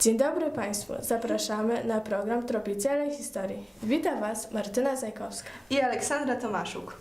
Dzień dobry Państwu, zapraszamy na program Tropiciele Historii. Witam Was Martyna Zajkowska. i Aleksandra Tomaszuk.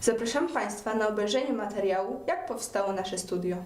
Zapraszam Państwa na obejrzenie materiału, jak powstało nasze studio.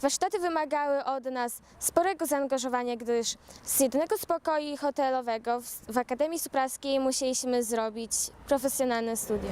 Warsztaty wymagały od nas sporego zaangażowania, gdyż z jednego z pokoi hotelowego w, w Akademii Supraskiej musieliśmy zrobić profesjonalne studia.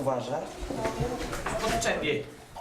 Uważaj.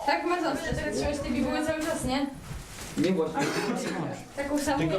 Tak, Mazowsze, teraz trzymasz te bibuły cały czas, nie? Nie właśnie. Taką samą.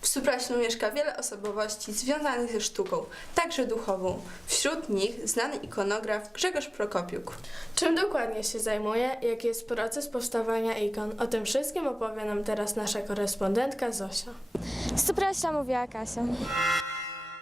W Supraślu mieszka wiele osobowości związanych ze sztuką, także duchową. Wśród nich znany ikonograf Grzegorz Prokopiuk. Czym dokładnie się zajmuje, jaki jest proces powstawania ikon? O tym wszystkim opowie nam teraz nasza korespondentka Zosia. Supraśla mówiła Kasia.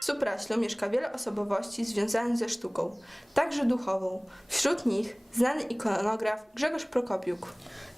Supraślu mieszka wiele osobowości związanych ze sztuką, także duchową. Wśród nich znany ikonograf Grzegorz Prokopiuk.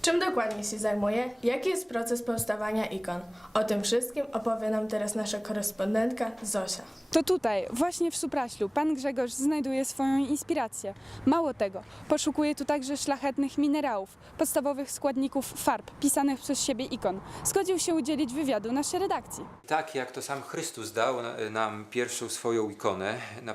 Czym dokładnie się zajmuje, jaki jest proces powstawania ikon? O tym wszystkim opowie nam teraz nasza korespondentka Zosia. To tutaj, właśnie w Supraślu, pan Grzegorz znajduje swoją inspirację. Mało tego, poszukuje tu także szlachetnych minerałów, podstawowych składników farb, pisanych przez siebie ikon. Zgodził się udzielić wywiadu naszej redakcji. Tak jak to sam Chrystus dał na- nam pierwszą swoją ikonę na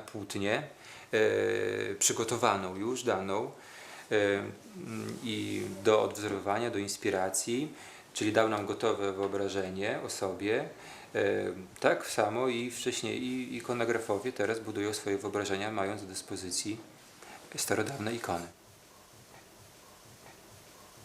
płótnie, e, przygotowaną już, daną i do odwzorowania, do inspiracji, czyli dał nam gotowe wyobrażenie o sobie. E, tak samo i wcześniej i ikonografowie teraz budują swoje wyobrażenia, mając do dyspozycji starodawne ikony.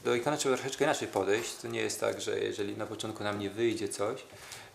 Do ikony trzeba troszeczkę inaczej podejść. To nie jest tak, że jeżeli na początku nam nie wyjdzie coś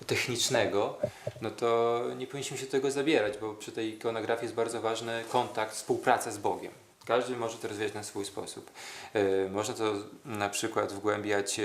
technicznego, no to nie powinniśmy się tego zabierać, bo przy tej ikonografii jest bardzo ważny kontakt, współpraca z Bogiem. Każdy może to rozwijać na swój sposób. E, Można to na przykład wgłębiać e,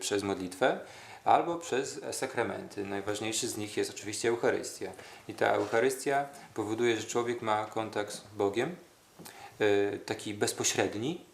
przez modlitwę albo przez sakramenty. Najważniejszy z nich jest oczywiście Eucharystia. I ta Eucharystia powoduje, że człowiek ma kontakt z Bogiem, e, taki bezpośredni,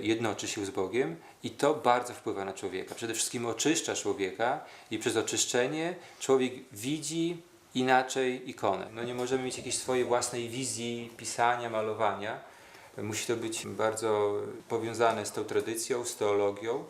jednoczy się z Bogiem i to bardzo wpływa na człowieka. Przede wszystkim oczyszcza człowieka i przez oczyszczenie człowiek widzi inaczej ikonę. No nie możemy mieć jakiejś swojej własnej wizji pisania, malowania. Musi to być bardzo powiązane z tą tradycją, z teologią.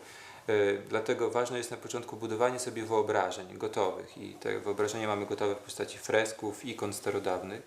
E, Dlatego ważne jest na początku budowanie sobie wyobrażeń gotowych i te wyobrażenia mamy gotowe w postaci fresków, ikon starodawnych.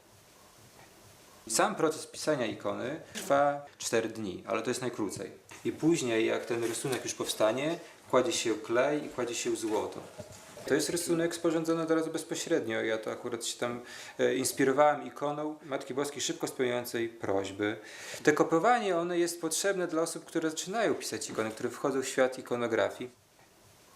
Sam proces pisania ikony trwa 4 dni, ale to jest najkrócej. I później, jak ten rysunek już powstanie, kładzie się klej i kładzie się złoto. To jest rysunek sporządzony od razu bezpośrednio. Ja to akurat się tam e, inspirowałem ikoną Matki Boskiej szybko spełniającej prośby. Te kopiowanie one jest potrzebne dla osób, które zaczynają pisać ikony, które wchodzą w świat ikonografii.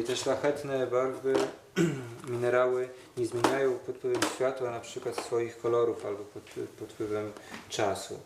I te szlachetne barwy, minerały nie zmieniają pod wpływem światła na przykład swoich kolorów albo pod, pod wpływem czasu.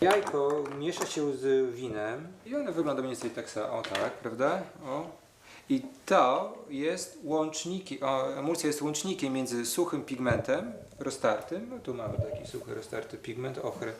Jajko miesza się z winem i ono wygląda mniej więcej tak samo, o tak, prawda? O. I to jest łączniki, emulsja jest łącznikiem między suchym pigmentem roztartym, no tu mamy taki suchy roztarty pigment, ochrę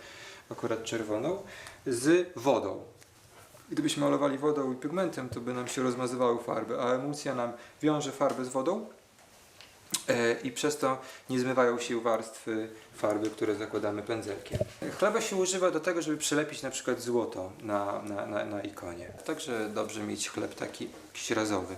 akurat czerwoną, z wodą. Gdybyśmy malowali wodą i pigmentem, to by nam się rozmazywały farby, a emulsja nam wiąże farby z wodą i przez to nie zmywają się warstwy farby, które zakładamy pędzelkiem. Chleba się używa do tego, żeby przylepić na przykład złoto na, na, na, na ikonie. Także dobrze mieć chleb taki jakiś razowy.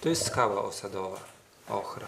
To jest skała osadowa, ochra.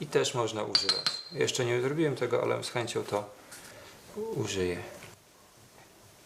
I też można używać. Jeszcze nie zrobiłem tego, ale z chęcią to użyję.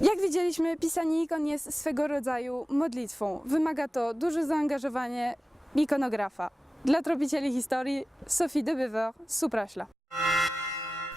Jak widzieliśmy, pisanie ikon jest swego rodzaju modlitwą. Wymaga to duże zaangażowanie ikonografa. Dla tropicieli historii Sophie de Bever z Supraśla.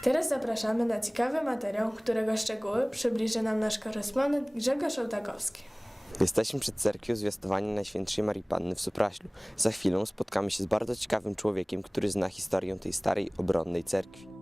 Teraz zapraszamy na ciekawy materiał, którego szczegóły przybliży nam nasz korespondent Grzegorz Ołtakowski. Jesteśmy przed cerkwią zwiastowania Najświętszej Marii Panny w Supraślu. Za chwilę spotkamy się z bardzo ciekawym człowiekiem, który zna historię tej starej, obronnej cerkwi.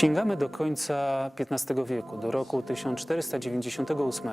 Sięgamy do końca XV wieku, do roku 1498,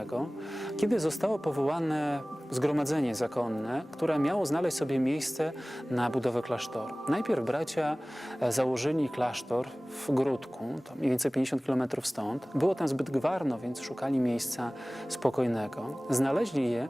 kiedy zostało powołane zgromadzenie zakonne, które miało znaleźć sobie miejsce na budowę klasztoru. Najpierw bracia e, założyli klasztor w Gródku, to mniej więcej 50 km stąd. Było tam zbyt gwarno, więc szukali miejsca spokojnego. Znaleźli je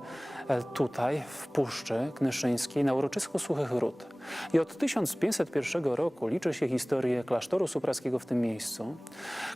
e, tutaj, w Puszczy Knyszyńskiej, na uroczysko Suchych Ród. I od 1501 roku liczy się historię klasztoru supraskiego w tym miejscu.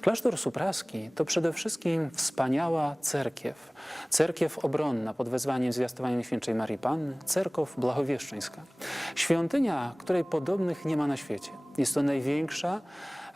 Klasztor supraski to przede wszystkim wspaniała cerkiew. Cerkiew obronna pod wezwaniem zwiastowania Najświętszej Marii Panny, cerkiew blachowieszczeńska. Świątynia, której podobnych nie ma na świecie. Jest to największa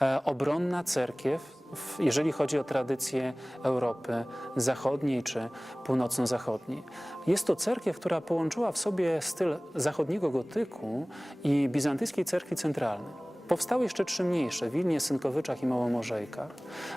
e, obronna cerkiew, jeżeli chodzi o tradycję Europy Zachodniej czy Północno-Zachodniej. Jest to cerkiew, która połączyła w sobie styl zachodniego gotyku i bizantyjskiej cerkwi centralnej. Powstały jeszcze trzy mniejsze, Wilnie, Synkowyczach i Małomorzejkach,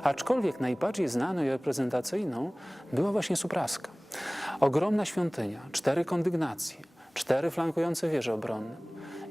aczkolwiek najbardziej znaną i reprezentacyjną była właśnie Supraska. Ogromna świątynia, cztery kondygnacje, cztery flankujące wieże obronne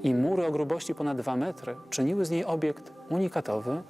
i mury o grubości ponad 2 metry czyniły z niej obiekt unikatowy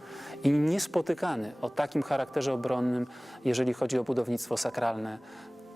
i niespotykany o takim charakterze obronnym, jeżeli chodzi o budownictwo sakralne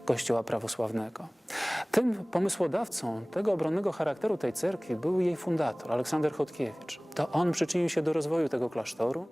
Kościoła prawosławnego. Tym pomysłodawcą tego obronnego charakteru tej cerkwi był jej fundator, Aleksander Chodkiewicz. To on przyczynił się do rozwoju tego klasztoru.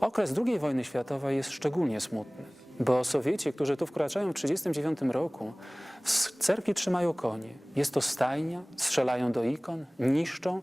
Okres II wojny światowej jest szczególnie smutny, bo Sowieci, którzy tu wkraczają w 1939 roku, w cerkwi trzymają konie. Jest to stajnia, strzelają do ikon, niszczą.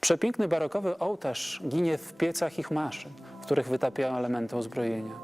Przepiękny barokowy ołtarz ginie w piecach ich maszyn, w których wytapiają elementy uzbrojenia.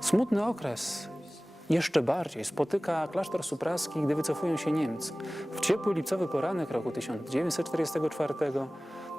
Smutny okres jeszcze bardziej spotyka klasztor supraski, gdy wycofują się Niemcy. W ciepły lipcowy poranek roku 1944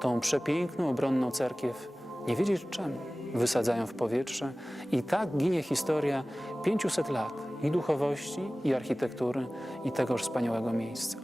tą przepiękną, obronną cerkiew, nie wiedzieć czemu, wysadzają w powietrze i tak ginie historia 500 lat i duchowości, i architektury, i tegoż wspaniałego miejsca.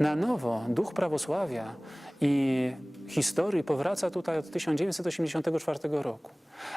Na nowo duch prawosławia i historii powraca tutaj od 1984 roku.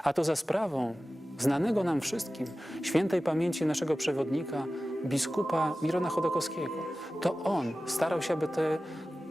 A to za sprawą znanego nam wszystkim świętej pamięci naszego przewodnika, biskupa Mirona Chodakowskiego. To on starał się, aby te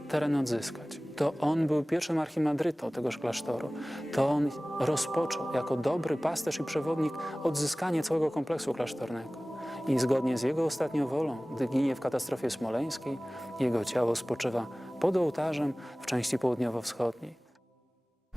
tereny odzyskać. To on był pierwszym archimadrytą tegoż klasztoru. To on rozpoczął jako dobry pasterz i przewodnik odzyskanie całego kompleksu klasztornego. I zgodnie z jego ostatnią wolą, gdy ginie w katastrofie smoleńskiej, jego ciało spoczywa pod ołtarzem w części południowo-wschodniej.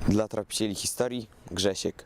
Dla tropicieli historii Grzesiek.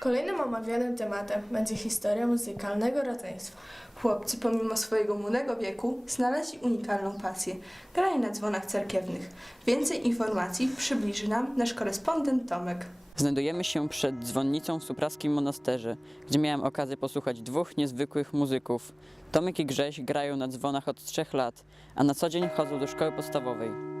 Kolejnym omawianym tematem będzie historia muzykalnego rodzeństwa. Chłopcy, pomimo swojego młodego wieku, znaleźli unikalną pasję granie na dzwonach cerkiewnych. Więcej informacji przybliży nam nasz korespondent Tomek. Znajdujemy się przed dzwonnicą w Supraskim Monasterze, gdzie miałem okazję posłuchać dwóch niezwykłych muzyków. Tomek i Grześ grają na dzwonach od trzech lat, a na co dzień chodzą do szkoły podstawowej.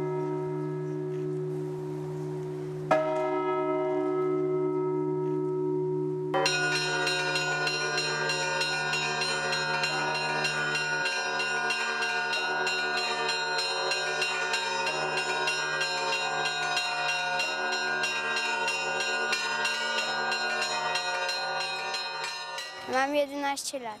Mam 11 lat.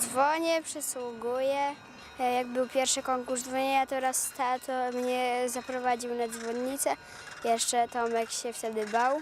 Dzwonię, przysługuję. E, Jak był pierwszy konkurs dzwonienia, to raz tato mnie zaprowadził na dzwonnicę. Jeszcze Tomek się wtedy bał.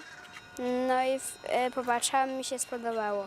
No i e, popatrzyłam, mi się spodobało.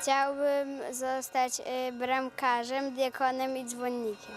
Chciałbym zostać e, bramkarzem, diakonem i dzwonnikiem.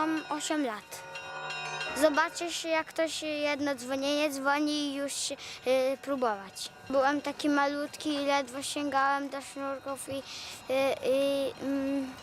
Mam 8 lat. Zobaczysz, jak ktoś jedno dzwonienie dzwoni i już y, próbować. Byłem taki malutki i ledwo sięgałem do sznurków i, y, i, mm,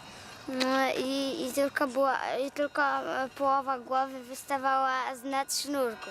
no i, i, tylko była, i tylko e, połowa głowy wystawała z nad sznurku.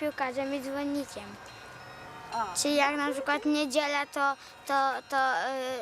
Piłkarzem i dzwonnikiem. Czyli jak na przykład niedziela, to, to, to,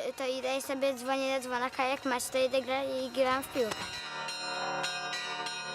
yy, to idę i sobie dzwonię na dzwonaka, jak mać, to idę gra, i gram w piłkę.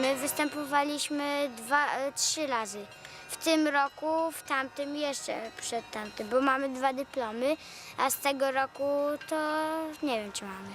My występowaliśmy dwa, y, trzy razy w tym roku, w tamtym jeszcze przed tamtym, bo mamy dwa dyplomy, a z tego roku to nie wiem, czy mamy.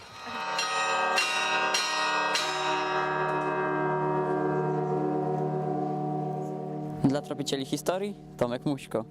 Dla tropicieli historii Tomek Muśko.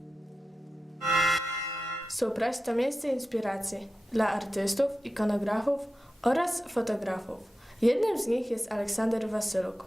Supraś to miejsce inspiracji dla artystów, ikonografów oraz fotografów. Jednym z nich jest Aleksander Wasyluk.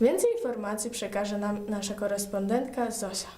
Więcej informacji przekaże nam nasza korespondentka Zosia.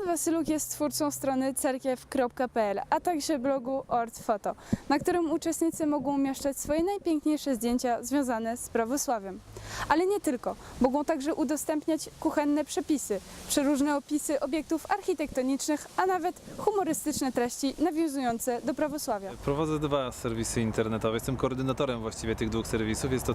Pan Wasyluk jest twórcą strony cerkiew.pl, a także blogu Ort Foto, na którym uczestnicy mogą umieszczać swoje najpiękniejsze zdjęcia związane z prawosławiem. Ale nie tylko, mogą także udostępniać kuchenne przepisy, przeróżne opisy obiektów architektonicznych, a nawet humorystyczne treści nawiązujące do prawosławia. Prowadzę dwa serwisy internetowe. Jestem koordynatorem właściwie tych dwóch serwisów. Jest to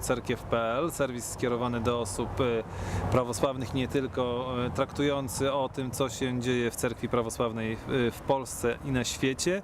cerkiew.pl, serwis skierowany do osób e, prawosławnych, nie tylko e, traktujący o tym, co się dzieje w cerkwi prawosławnej e, w Polsce i na świecie.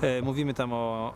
E, Mówimy tam o,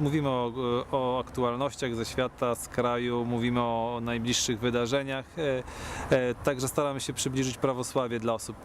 mówimy o, o aktualnościach ze świata, z kraju, mówimy o najbliższych wydarzeniach. E, e, Także staramy się przybliżyć prawosławie dla osób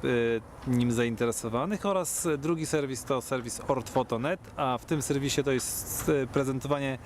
nim zainteresowanych oraz drugi serwis to serwis ortfoto.net, a w tym serwisie to jest prezentowanie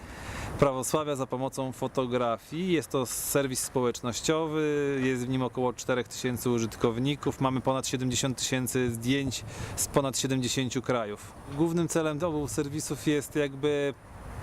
prawosławia za pomocą fotografii. Jest to serwis społecznościowy, jest w nim około 4000 użytkowników, mamy ponad 70 tysięcy zdjęć z ponad 70 krajów. Głównym celem obu serwisów jest jakby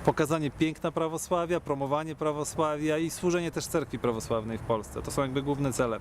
pokazanie piękna prawosławia, promowanie prawosławia i służenie też cerkwi prawosławnej w Polsce. To są jakby główne cele.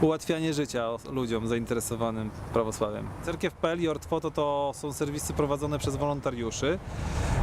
Ułatwianie życia ludziom zainteresowanym prawosławiem. Cerkiew.pl i Ortfoto to są serwisy prowadzone przez wolontariuszy.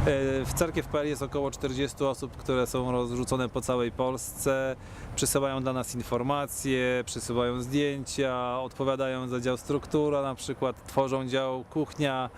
E, W Cerkiew.pl jest około 40 osób, które są rozrzucone po całej Polsce, przysyłają dla nas informacje, przysyłają zdjęcia, odpowiadają za dział struktura na przykład, tworzą dział kuchnia,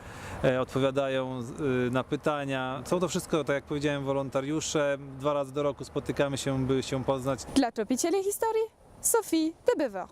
e, odpowiadają y, na pytania. Są to wszystko, tak jak powiedziałem, wolontariusze. Dwa razy do roku spotykamy się, by się poznać. Dla tropicieli historii Sophie de Bever.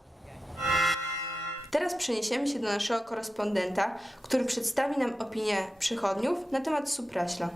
Teraz przeniesiemy się do naszego korespondenta, który przedstawi nam opinię przychodniów na temat Supraśla.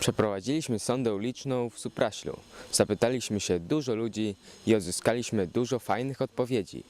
Przeprowadziliśmy sondę uliczną w Supraślu. Zapytaliśmy się dużo ludzi i uzyskaliśmy dużo fajnych odpowiedzi.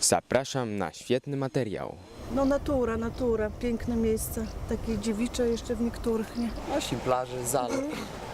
Zapraszam na świetny materiał. No natura, natura, piękne miejsce, takie dziewicze jeszcze w niektórych, nie? Właśnie plaże, zalew.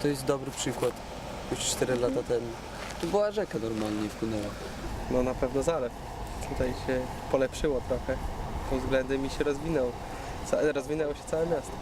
To jest dobry przykład. Już 4 lata temu. Tu była rzeka normalnie wpłynęła. No na pewno zalew. Tutaj się polepszyło trochę pod względem i się rozwinął. Ca- rozwinęło się całe miasto.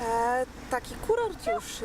E, taki kurort już e,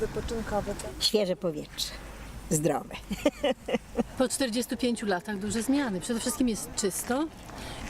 wypoczynkowy. Świeże powietrze, zdrowe. Po 45 latach duże zmiany. Przede wszystkim jest czysto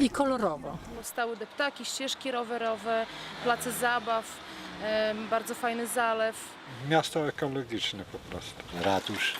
i kolorowo. Stały deptaki, ścieżki rowerowe, place zabaw, em, bardzo fajny zalew. Miasto ekologiczne po prostu. Ratusz,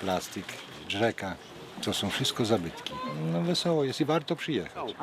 plastik, rzeka, to są wszystko zabytki. No wesoło jest i warto przyjechać.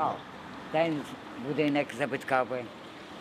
Ten budynek zabytkowy.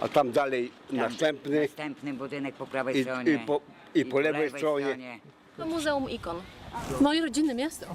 A tam dalej następny. Następny budynek po prawej i, stronie. i, po, i po lewej stronie. To Muzeum Ikon. Moje rodzinne miasto.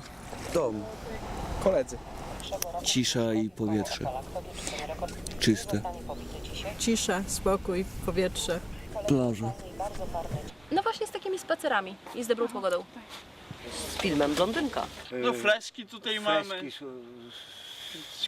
Dom, Koledzy. cisza i powietrze. Czyste. Cisza, spokój, powietrze. Plaże. No właśnie z takimi spacerami i z dobrą pogodą. Z filmem Blondynka. No freski tutaj mamy. Z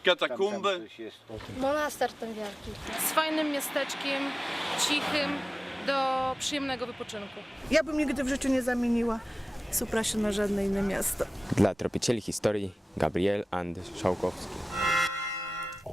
katakumby. Monaster ten wielki. Z fajnym miasteczkiem, cichym, do przyjemnego wypoczynku. Ja bym nigdy w życiu nie zamieniła Suprasia na żadne inne miasto. Dla tropicieli historii Gabriel And Szałkowski.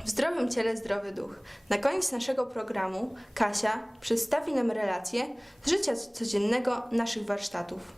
W zdrowym ciele zdrowy duch. Na koniec naszego programu Kasia przedstawi nam relacje z życia codziennego naszych warsztatów.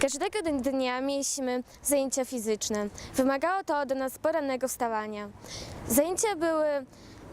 Każdego dnia mieliśmy zajęcia fizyczne. Wymagało to od nas porannego wstawania. Zajęcia były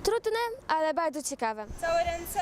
trudne, ale bardzo ciekawe. Całe ręce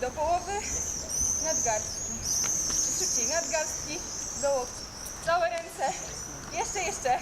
do połowy nadgarstki. Szybciej, nadgarstki do łokci. Całe ręce. Jeszcze, jeszcze.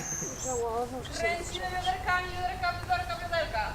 Kręcimy bioderkami, bioderka, bioderka, bioderka.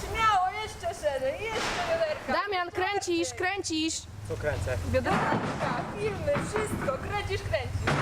Śmiało, jeszcze szerzej, jeszcze bioderka. Damian, kręcisz, kręcisz! Tu kręcę. Filmy, wszystko, kręcisz, kręcisz.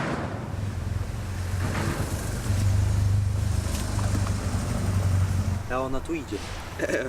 A ona tu idzie.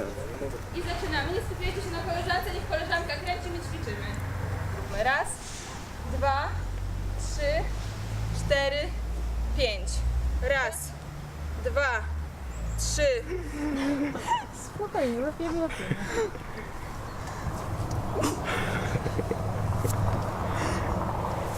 I zaczynamy. Nie skupiajcie się na koleżance, niech koleżanka kręci, my ćwiczymy. Róbmy raz, dwa, trzy, cztery, pięć. Raz, dwa, trzy. Spokojnie, lepiej, lepiej.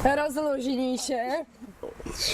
Rozluźnij się.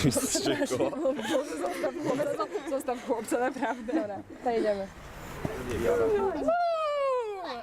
Mistrzyko. Zostaw chłopca, zostaw chłopca, naprawdę. Dobra, to jedziemy.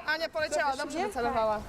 Ania poleciała, dobrze wycelowała.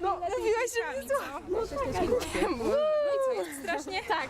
No, mówiłaś, że mnie No i co, jest strasznie? Tak.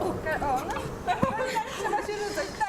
O, no. Trzeba się rzucać, tak.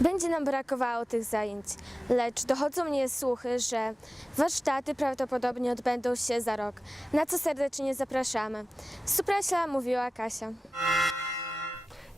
Będzie nam brakowało tych zajęć, lecz dochodzą mnie słuchy, że warsztaty prawdopodobnie odbędą się za rok, na co serdecznie zapraszamy. Z Supraśla mówiła Kasia.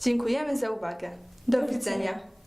Dziękujemy za uwagę. Do widzenia.